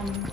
Um,